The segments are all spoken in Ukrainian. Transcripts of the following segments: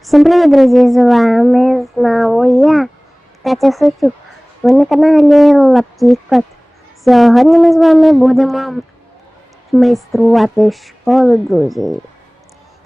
Всім привіт, друзі! З вами знову я, Катя Сочук. Ви на каналі Лапкий Кот. Сьогодні ми з вами будемо майструвати школу, друзі.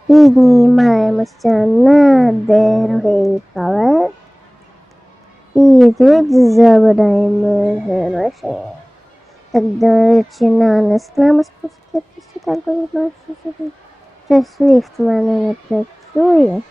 Піднімаємося на другий поверх. І тут забираємо гроші. Так, до речі, на не треба спуститися, так буде сюди. Щось ліфт в мене не працює.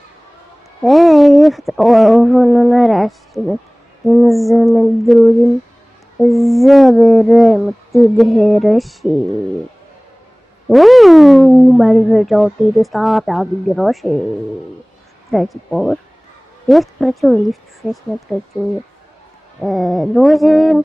Ей, ліфт. О, воно нарешті. Він з друзі. Заберемо тут гроші. У мене вже 405 грошей. Третій поверх. Ліфт працює, ліфт щось не працює. Е, друзі,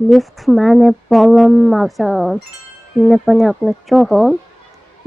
ліфт в мене поламався. Непонятно чого.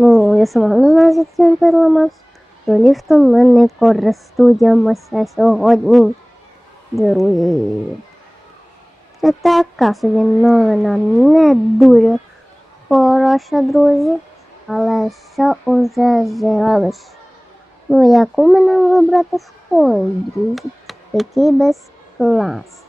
Ну, я сама не знаю, за цим переламався. То ліфтом ми не користуємося сьогодні. Друзі. Це така собі новина не дуже хороша, друзі. Але що уже зробиш? Ну, яку нам вибрати школу, друзі? Який без клас?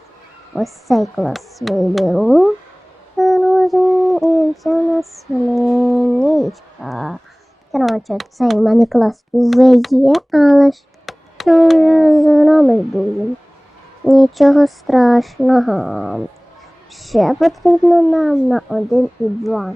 Ось цей клас виберу. Це у нас цей в мене клас вже є, але ж що вже зробиш, друзі? Нічого страшного. Ще потрібно нам на один і два.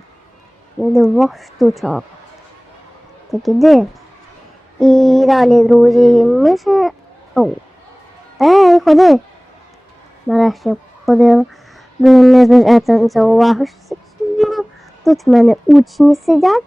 Двох штучок. Так іди. І далі, друзі, ми ще. Оу. Ей, ходи! Нарешті ходила. Друзі, не увагу, що. Тут в мене учні сидять.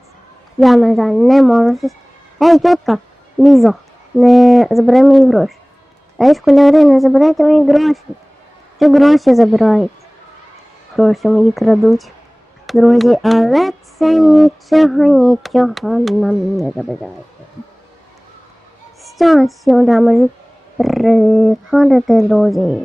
Я, на жаль, не можу щось. Ей, тітка, Лізо, не забирай мої гроші. Ей, школяри, не забирайте мої гроші. Що гроші забирають? Гроші мої крадуть. Друзі, але це нічого, нічого нам не забирає. Що сюди можуть приходити, друзі?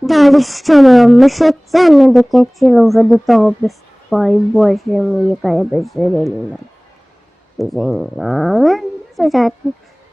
Далі що ми? Ми ще це не докінчили вже до того приступаю. Боже мій, яка я безжевеліна. Але зважайте.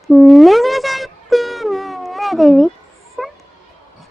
Не зважайте, не дивіться,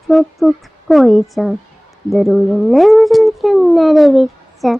що тут коїться. Друзі, не зважайте, не дивіться.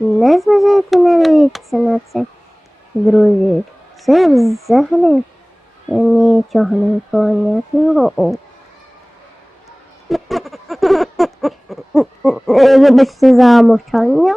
Не зважайте, не дивіться на це. Друзі, це взагалі нічого не понятного. Вибачте за мовчання.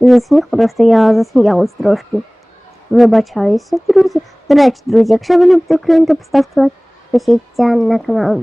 За сміх, просто я засміялась трошки. Вибачаюся, друзі. До речі, друзі, якщо ви любите Україну, то поставте лайк, підпишіться на канал.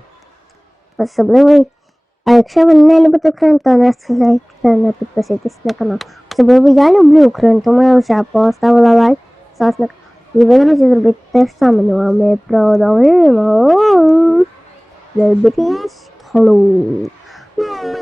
Особливо, а якщо ви не любите Україну, то не не підписуйтесь на канал. Особливо я люблю Україну, тому я вже поставила лайк, сасник. І ви, друзі, зробіть те ж саме. Ну а ми продовжуємо. Заберіть Ми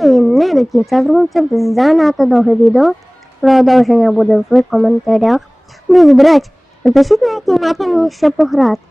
не до кінця зробимо занадто довге відео. Продовження буде в коментарях. Друзі, до речі, напишіть на якій мапі мені ще пограти.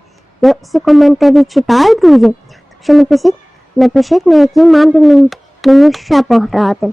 Я всі коментарі читаю, друзі. Так що напишіть, напишіть на якій мапі мені, мені ще пограти.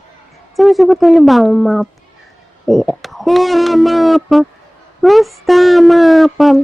Це може бути люба мапа. Е, Хора мапа, проста мапа.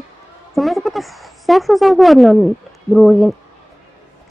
Це може бути все, що завгодно, друзі.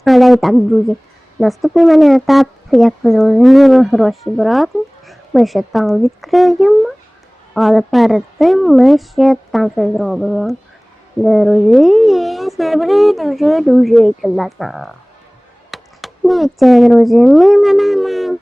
Але і так, друзі. Наступний мене етап, як ви зрозуміли, гроші брати. Ми ще там відкриємо, але перед тим ми ще там щось зробимо. Це буде дуже-дуже класно. Дивіться, друзі, ми маємо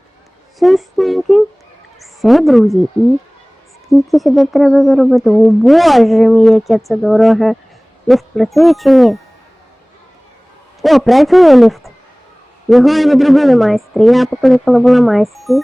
сушники. Все, друзі, і скільки сюди треба заробити? О боже мій, яке це дороге. Ліфт працює чи ні? О, працює ліфт. Його відробили майстри. Я покликала була майстрів.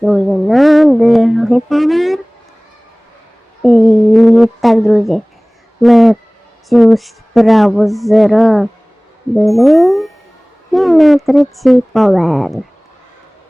Друзі, на другий поверх. І так, друзі, ми цю справу зробили. І на третій поверх.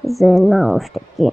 Знову ж таки.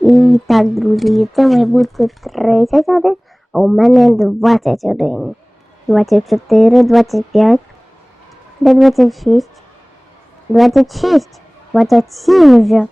І так, друзі, це має бути 31, а у мене 21. 24, 25, 26. 26, 27 вже,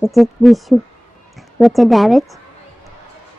28, 29,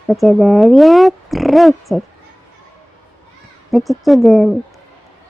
29, 30. 31.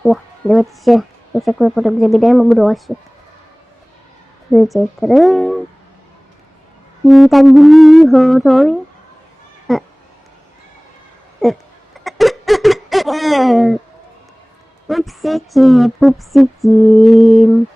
О, дивіться, у всяк випадок заберемо гроші. 33. І так дві готові. Е. Е. Е. Пупсики, пупсики.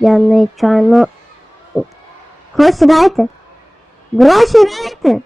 Я нечайно. Гроші дайте. Гроші дайте.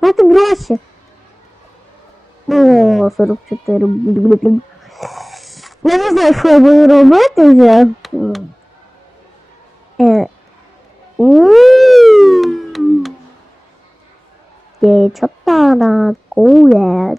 Дайте гроші. О, 44. Бу-бу-бу-бу. Я не знаю, що я буду робити вже. Е. Дівчата кулець.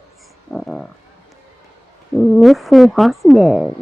Ніфуга собі.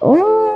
О.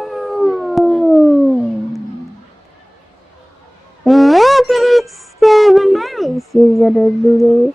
Зараз буде.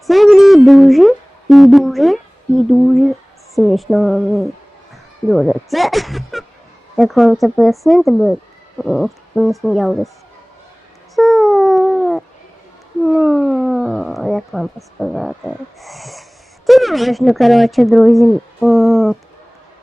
Це буде дуже і дуже і дуже смішно. Дуже. Це. Як вам це пояснити, бо не сміялись. Це. Ну, як вам сказати. Це не важно, коротше, друзі.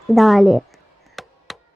Далі.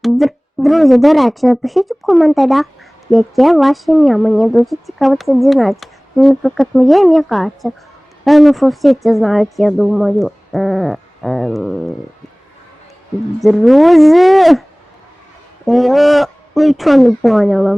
Др- Друзі, до речі, напишіть у коментарях, яке ваше ім'я. Мені дуже цікаво це дізнатися. Ну, Наприклад, моє ім'я Катя. Певно, всі це знають, я думаю. Е, ем, Друзі. Я нічого не поняла.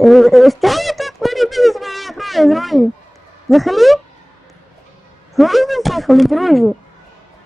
Е, е, Що я так поробив з моєю грою, друзі? Взагалі? Друзі?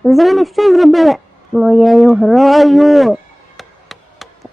Ви Взагалі що зробили моєю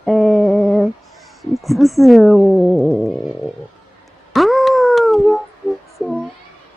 грою? Е, з- з-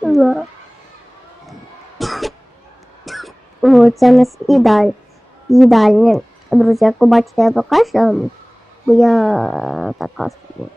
я зрозуміла. Це у нас їдаль. Їдальня. Друзі, як ви бачите, я покажу, бо я така собі.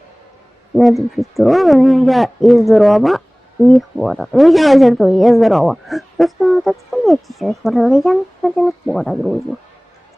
Не ну, я і здорова, і хвора. Ну, я жартую, я здорова. Просто так стається, що я хвора, але я насправді не хвора, друзі.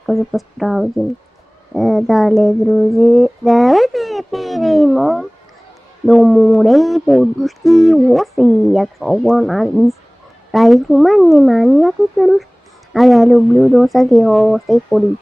Скажу по справді. Е, далі, друзі, давайте підіймо до морей подушки оси, якщо вона міст. Та й у мене немає ніякої подушки, а я люблю досить його гостей ходити.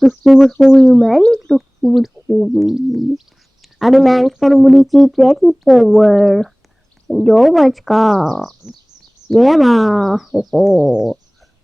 Трьохповерховий у мене трьохповерховий. А до мене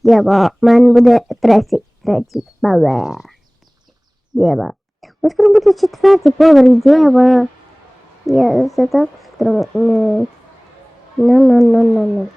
скоро буде свій третій поверх. Йовочка. Єва. Хо-хо. Єва. У мене буде третій, третій поверх. Єва. У скоро буде четвертий поверх, Єва. Я це так стро... Не. Ну, ну, ну, ну, ну.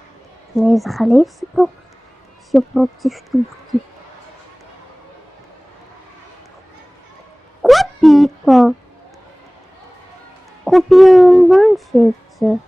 Не взагалі все про, все про ці штуки. Копійка. Копія бачиться.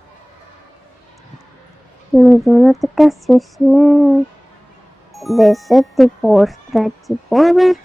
Друзі, вона така смішна. Десятий поверх, третій поверх.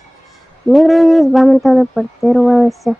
Ми з вами телепортувалися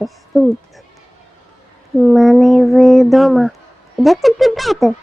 ось тут. У мене ви вдома. Де це прибрати?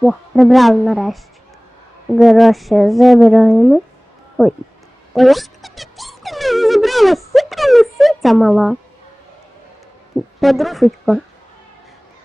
О, прибрав нарешті. Гроші забираємо. Ой. Ой, як ти не забрала? Ситра лисиця мала. Подружечка.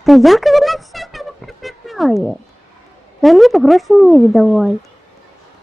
Та як вона все там прибирає? Та ні, гроші мені віддавай.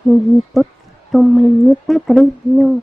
Мені пот... то мені потрібно.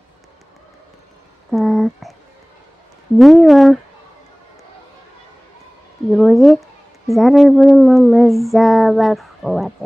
Так. Діва. Друзі, зараз будемо ми завершувати.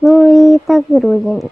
Ну і так, друзі,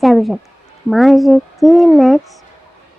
це вже майже кінець.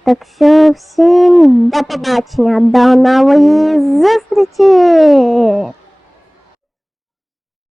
Так що всім до побачення, до нової зустрічі!